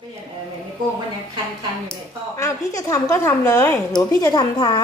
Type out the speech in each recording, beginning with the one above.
เปลี่ยนเออเนี่ยนิ้วโป้งมันยังคันคันๆอยู่ในข้ออ้าวพี่จะทำก็ทำเลย หรือว่าพี่จะทำเท้า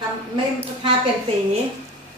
ทำไม่ทาเปลี่ยนสี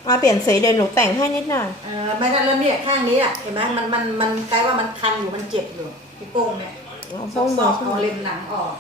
มาเปลี่ยนสีเดี๋ยวหนูแต่งให้นิดหน่อยเออไม่ได้แล้วเนี่ยข้างนี้อะเห็นไหมมันมันมันกลายว่ามันคันอยู่มันเจ็บอยู่นิ้วโป้งเนี่ยเอาซโป้งอมากๆเอาเล็มหนังออก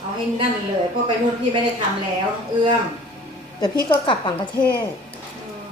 เอาให้นั่นเลยเพราะไปนู่นพี่ไม่ได้ทำแล้วเอื้อมแต่พี่ก็กลับต่างประเทศอืม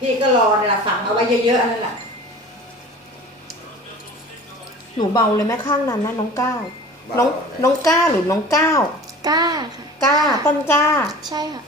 พี่ก็รอเนี่ยแหละฝังเอาไว้เยอะๆอันนั่นแหละ หนูเบาเลยแม่ข้างนั้นนะน้องก้าวน้องน้องก้าหรือน้องก้าวกล้าค่ะ ก้าต้นก้า ใช่ค่ะ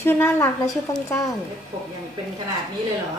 ชื่อน่ารักนะชื่อต้นก้าเนี่ยเล็บผมยังเป็นขนาดนี้เลยเหรอ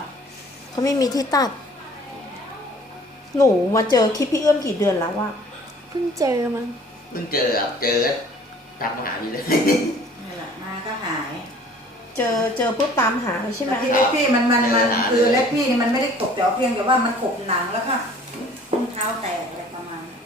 เขาไม่มีที่ตัด หนูมาเจอคลิปพี่เอื้อมกี่เดือนแล้วอะเพิ่งเจอมั้งเพิ่งเจอครับเจอก็ตามหาอยู่เลย นี่แหละมาก็หายเจอเจอปุ๊บตามหาใช่ไหมแต่ที่เล็บพี่มันมันมันคือเล็บพี่นี่มันไม่ได้ขบแต่ว่าเพียงแต่ว่ามันขบหนังแล้วก็รองเท้าแตกอะไรประมาณนั้น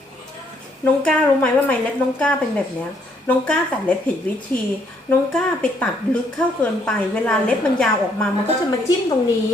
น้องก้ารู้ไหมว่าไมเล็บน้องก้าเป็นแบบเนี้ยน้องก้าตัดเล็บผิดวิธี น้องก้าไปตัดลึกเข้าเกินไป เวลาเล็บมันยาวออกมา มันก็จะมาจิ้มตรงนี้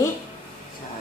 ใช่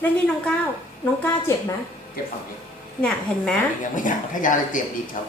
แล้วนี่น้องก้าวน้องก้าเจ็บไหมเจ็บฝั่งนี้เนี่ยเห็นไหมยังไม่อยากถ้ายาเลยเจ็บอีกครับ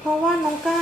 เพราะว่าน้องก้า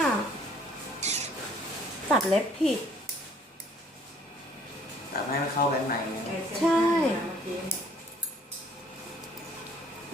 ตัดเล็บผิดแต่ให้มันเข้าแบงค์ในไงใช่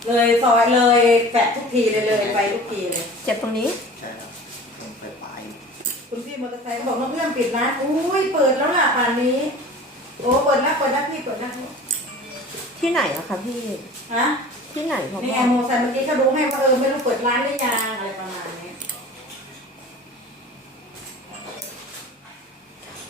เลยซอยเลยแปะทุกทีเลยเลยไปทุกทีเลย เจ็บตรงนี้ ใช่ครับตรงปลายปลายคุณพี่มอเตอร์ไซค์บอกน้องเอื้อมปิดร้านอุ้ยเปิดแล้วล่ะป่านนี้ โอ้เปิดแล้วเปิดแล้วพี่เปิดแล้วที่ไหนอะคะพี่ ฮะที่ไหนพ่อนี่พ่ไงอมอเตอร์ไซค์เมื่อกี้เขาดูให้ว่าเออไม่รู้เปิดร้านหรือยังอะไรประมาณนี้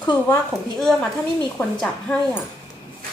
คือว่าของพี่เอื้อมอะถ้าไม่มีคนจับให้อะ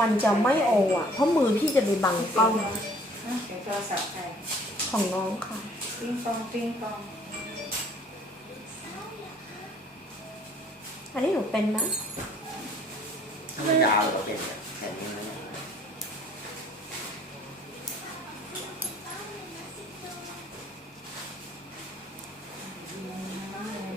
มันจะไม่โออะ เพราะมือพี่จะไปบังกล้อง เสียงโทรศัพท์ใครของน้องค่ะ ปิ้งปองปิ้งปองอันนี้หนูเป็นนะถ้ามันยาวเราเป็นแบบแขนนี้นะเนี่ย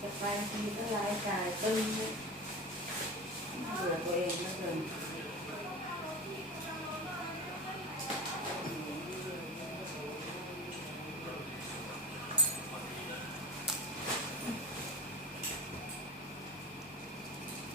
จะไปทีก็รายจ่ายตึ้งเบื่อตัวเองเหลือเกิน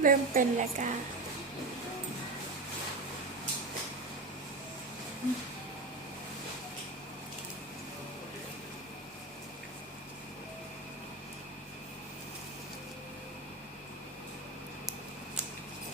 เริ่มเป็นแล้วกล้า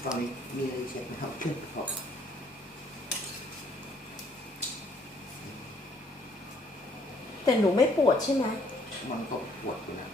ตอนนี้มีอะไรเช็ดไหมครับขึ้นขอบแต่หนูไม่ปวดใช่ไหมมันก็ปวดอยู่นะ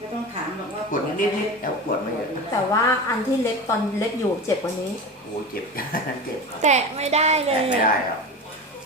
ไม่ต้องถามหรอกว่าปวดนิดๆแล้วปวดไม่เยอะแต่ว่าอันที่เล็บตอนเล็บอยู่เจ็บกว่านี้โอ้เจ็บเจ็บครับแตะไม่ได้เลแต่ยไม่ได้ครับ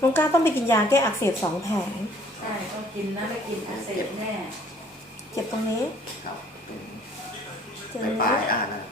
น้องก้าวต้องไปกินยาแก้อักเสบสองแผงใช่ต้องกินนะไม่กินอักเสบแน่เจ็บตรงนี้ครับเป็นเจ็บปลายปลายๆอ่านะ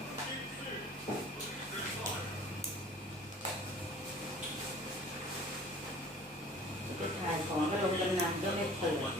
ไปถ่ายของก็ลงกำนันก็ไม่ปวด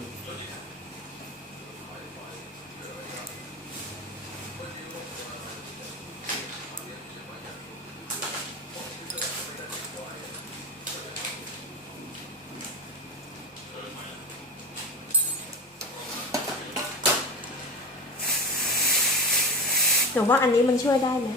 แต่ว่าอันนี้มันช่วยได้ไหม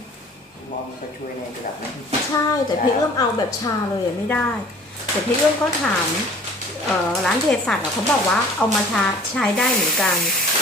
มองจะช่วยในระดับนั้นใช่แต่พี่เอื้อมเอาแบบชาเลยอะไม่ได้ แต่พี่เอื้อมก็ถามเอ่อร้านเภสัชอะเขาบอกว่าเอามาทาใช้ได้เหมือนกัน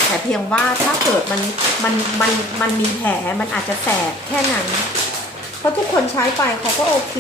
แต่เพียงว่าถ้าเกิดมันมันมันมันมีแผลมันอาจจะแสบแค่นั้น เพราะทุกคนใช้ไปเขาก็โอเค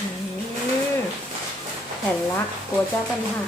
อืมเห็นละกลัวเจ้าปัญหา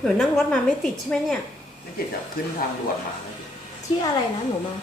หนูนั่งรถมาไม่ติดใช่ไหมเนี่ย ไม่ติดแบบขึ้นทางด่วนมานะที่อะไรนะหนูมา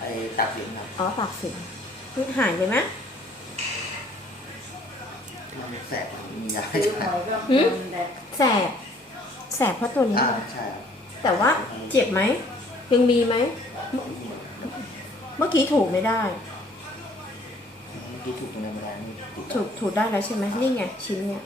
ไอไอ้ตัดสินครับอ๋อปากสิงนี่หายเลยไหมมันแสบมียาซื้อหอยก็หืมมันแบบแสบแสบเพราะตัวนี้ อ่าเหรอใช่ครับแต่ว่าเจ็บไหมยังมีไหม เมื่อกี้ถูกไม่ได้ เมื่อกี้ถูกตรงนั้นไม่ได้นี่ติดถูกถูกได้แล้วใช่ไหมนี่ไงชิ้นเนี่ย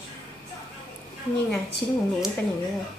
นี่ไงชิ้นของหนูเป็นอย่างนี้เลยเนี่ย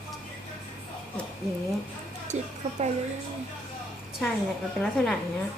อย่างนี้จิบเข้าไปเรื่อยใช่เนี่ยมันเป็นลักษณะอย่างเนี้ย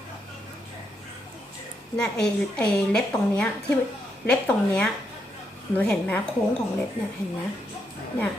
เนี่ยไอไอเล็บตรงเนี้ยที่เล็บตรงเนี้ยหนูเห็นไหมโค้งของเล็บเนี่ยเห็นไหมเนี่ย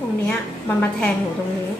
ตรงเนี้ยมันมาแทงหนูตรงนี้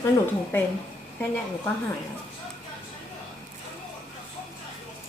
แล้วหนูถึงเป็นแค่เนี้ยหนูก็หายแล้วๆ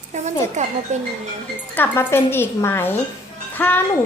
แล้วมันจะกลับมาเป็นอย่างนี้ยพี่กลับมาเป็นอีกไหม ถ้าหนู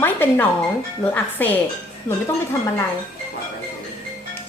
ไม่เป็นหนองหรืออักเสบ หนูไม่ต้องไปทำอะไร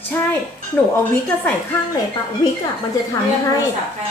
ใช่ หนูเอาวิกก็ใส่ข้างเลยปะวิกอะมันจะทำให้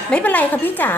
ไม่เป็นไรค่ะพี่จ๋า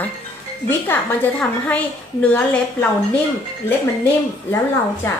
วิกอะมันจะทำให้เนื้อเล็บเรานิ่ม เล็บมันนิ่มแล้วเราจะ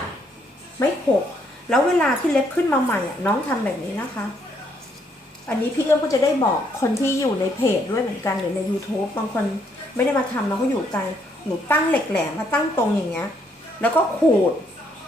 ไม่หกแล้วเวลาที่เล็บขึ้นมาใหม่อะน้องทำแบบนี้นะคะ อันนี้พี่เอื้อมก็จะได้บอกคนที่อยู่ในเพจด้วยเหมือนกันหรือใน YouTube บางคนไม่ได้มาทำแล้วเขาอยู่ไกลหนูตั้งเหล็กแหลมมาตั้งตรงอย่างเงี้ย แล้วก็ขูด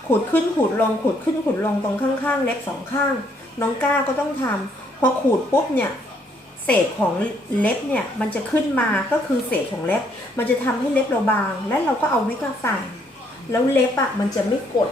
ขูดขึ้นขูดลงขูดขึ้นขูดลงตรงข้างๆ เล็บสองข้าง น้องก้าก็ต้องทำพอขูดปุ๊บเนี่ยเศษของเล็บเนี่ยมันจะขึ้นมาก็คือเศษของเล็บ มันจะทำให้เล็บเราบาง และเราก็เอาวิกาใส่แล้วเล็บอะ่ะมันจะไม่กด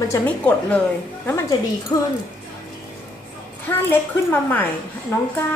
มันจะไม่กดเลย แล้วมันจะดีขึ้น ถ้าเล็บขึ้นมาใหม่ น้องก้า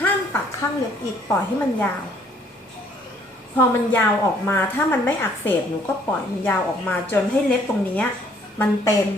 ห้ามตัดข้างเล็บอีกปล่อยให้มันยาว พอมันยาวออกมาถ้ามันไม่อักเสบหนูก็ปล่อยมันยาวออกมาจนให้เล็บตรงนี้มันเต็ม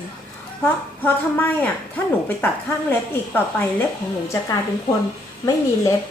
เพราะเพราะทำไมอะถ้าหนูไปตัดข้างเล็บอีกต่อไปเล็บของหนูจะกลายเป็นคนไม่มีเล็บ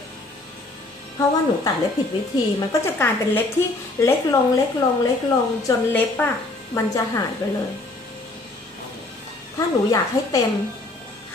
เพราะว่าหนูตัดเล็บผิดวิธี มันก็จะกลายเป็นเล็บที่เล็กลงเล็กลงเล็กลงจนเล็บอะมันจะหายไปเลย ถ้าหนูอยากให้เต็ม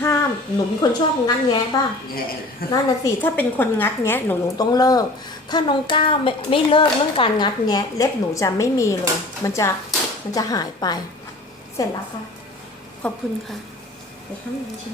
ห้ามหนูเป็นคนชอบงัดแงะป่ะแย่เลยนั่นน่ะสิถ้าเป็นคนงัดแงะหนูหนูต้องเลิก ถ้าน้องก้าวไม่ไม่เลิกเรื่องการงัดแงะ เล็บหนูจะไม่มีเลย มันจะมันจะหายไป เสร็จแล้วค่ะ ขอบคุณค่ะ